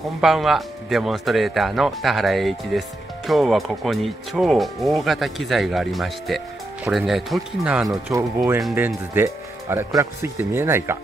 こんばんは。デモンストレーターの田原栄一です。今日はここに超大型機材がありましてこれねトキナーの超望遠レンズであれ暗くすぎて見えないか、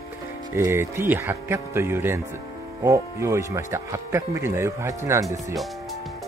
えー、T800 というレンズを用意しました。800mm の F8 なんですよ。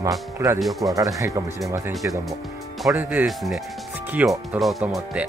真っ暗でよくわからないかもしれませんけども。これでですね月を撮ろうと思って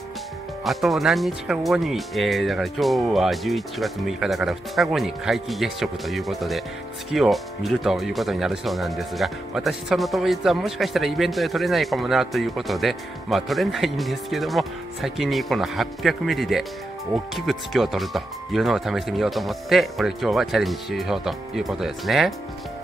あと何日か後に、えー、だから今日は11月6日だから2日後に皆既月食ということで月を見るということになるそうなんですが私その当日はもしかしたらイベントで撮れないかもなということでまあ撮れないんですけども先にこの 800mm で大きく月を撮るというのを試してみようと思ってこれ今日はチャレンジしようということですね。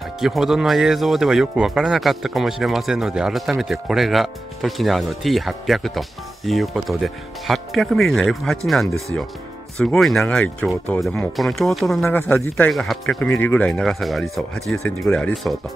先ほどの映像ではよくわからなかったかもしれませんので改めてこれがトキナーの T800 ということで 800mm の F8 なんですよ。すごい長い鏡頭でもうこの鏡頭の長さ自体が 800mm ぐらい長さがありそう 80cm ぐらいありそうと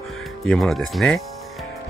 いうものですね。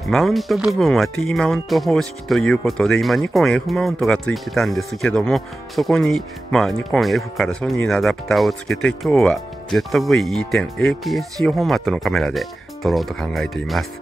マウント部分は T マウント方式ということで、今ニコン F マウントがついてたんですけども、そこに、まあ、ニコン F からソニーのアダプターをつけて、今日は ZV-E10 APS-C フォーマットのカメラで撮ろうと考えています。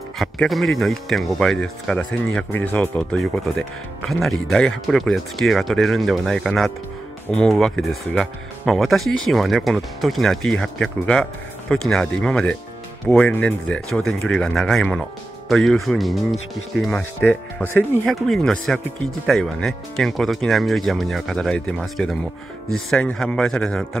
800mm の1.5倍ですから 1200mm 相当ということで、かなり大迫力で月絵が撮れるんではないかなと思うわけですが、まあ私自身はね、このトキナー T800 がトキナーで今まで望遠レンズで焦点距離が長いものというふうに認識していまして、1200mm の試作機自体はね、健康的なミュージアムには飾られてますけども、実際に販売された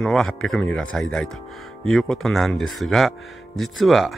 のは 800mm が最大ということなんですが、実は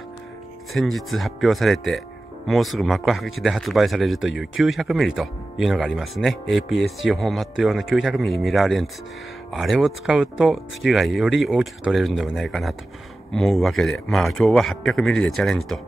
先日発表されて、もうすぐ幕開きで発売されるという 900mm というのがありますね。APS-C フォーマット用の 900mm ミラーレンズ。あれを使うと月がより大きく撮れるんではないかなと思うわけで、まあ今日は 800mm でチャレンジと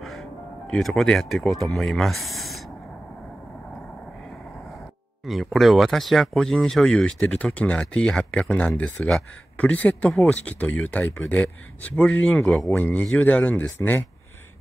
いうところでやっていこうと思います。これを私は個人所有している時の T800 なんですが、プリセット方式というタイプで、絞りリングはここに二重であるんですね。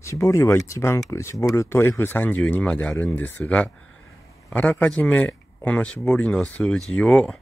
絞りは一番絞ると F32 まであるんですが、あらかじめこの絞りの数字を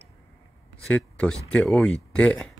セットしておいて、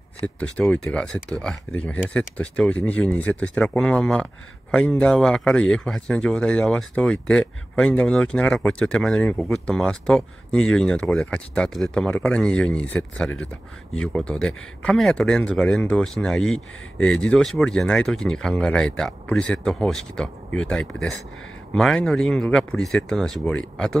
セットしておいてが、セット、あ、出てきました。セットしておいて、22にセットしたら、このまま、ファインダーは明るい F8 の状態で合わせておいて、ファインダーを覗きながらこっちを手前のリンクをグッと回すと、22のところでカチッと後で止まるから22にセットされるということで、カメラとレンズが連動しない、えー、自動絞りじゃない時に考えられたプリセット方式というタイプです。前のリングがプリセットの絞り、後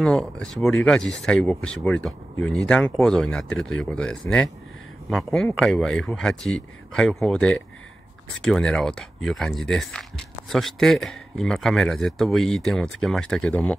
の絞りが実際動く絞りという二段構造になっているということですね。まあ、今回は F8 開放で月を狙おうという感じです。そして、今カメラ ZV-E10 をつけましたけども、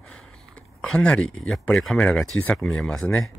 かなりやっぱりカメラが小さく見えますね。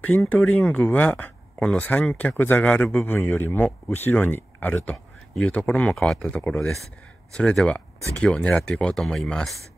ピントリングは、この三脚座がある部分よりも後ろにあるというところも変わったところです。それでは月を狙っていこうと思います。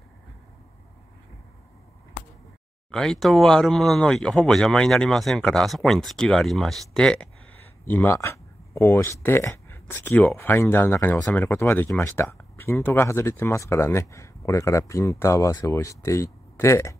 街灯はあるもののほぼ邪魔になりませんから、あそこに月がありまして、今、こうして月をファインダーの中に収めることができました。ピントが外れてますからね、これからピント合わせをしていって、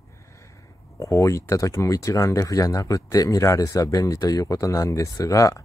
こういった時も一眼レフじゃなくてミラーレスは便利ということなんですが、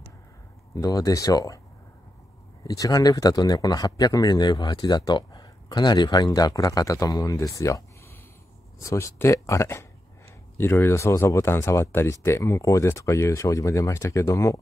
どうでしょう。一眼レフだとね、この 800mm の F8 だと、かなりファインダー暗かったと思うんですよ。そして、あれ、いろいろ操作ボタン触ったりして、無効ですとかいう表示も出ましたけども、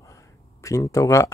ピントが、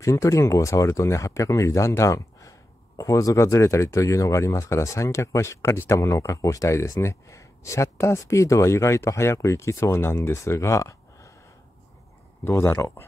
ピントリングを触るとね、800ミリだんだん構図がずれたりというのがありますから、三脚はしっかりしたものを確保したいですね。シャッタースピードは意外と速く行きそうなんですが、どうだろう。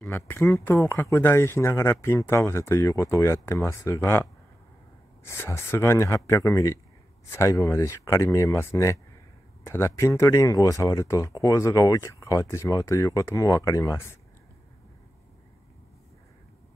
今、ピントを拡大しながらピント合わせということをやってますが、さすがに800ミリ、細部までしっかり見えますね。ただ、ピントリングを触ると構図が大きく変わってしまうということもわかります。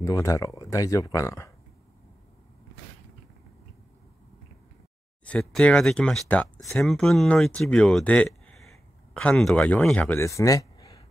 どうだろう？大丈夫かな？設定ができました。1000分の1秒で感度が400ですね。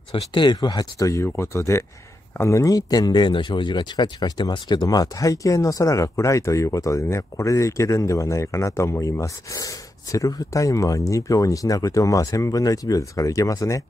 そして F8 ということで、あの2.0の表示がチカチカしてますけど、まあ体型の空が暗いということでね、これでいけるんではないかなと思います。セルフタイムは2秒にしなくてもまあ1000分の1秒ですからいけますね。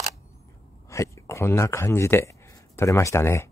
はい、こんな感じで撮れましたね。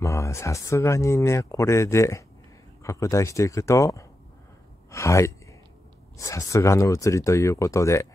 まあ、さすがにね、これで拡大していくと、はい。さすがの映りということで、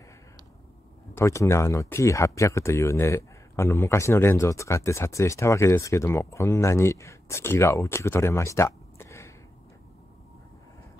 トキナーの T800 というね、あの昔のレンズを使って撮影したわけですけども、こんなに月が大きく撮れました。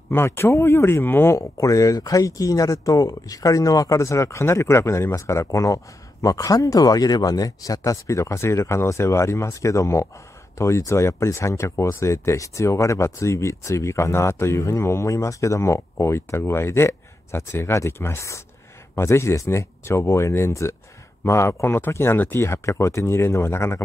まあ今日よりも、これ、回帰になると光の明るさがかなり暗くなりますから、この、まあ感度を上げればね、シャッタースピード稼げる可能性はありますけども、当日はやっぱり三脚を据えて、必要があれば追尾、追尾かなというふうにも思いますけども、こういった具合で撮影ができます。まあぜひですね、超望遠レンズ、まあ、この時にあの T800 を手に入れるのはなかなか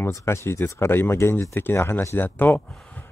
難しいですから、今現実的な話だと、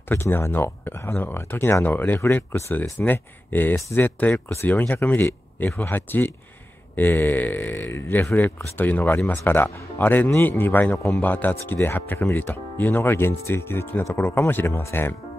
時のあの、あの、時のあの、レフレックスですね、えー、SZX400mm F8、えー、レフレックスというのがありますから、あれに2倍のコンバーター付きで 800mm というのが現実的なところかもしれません。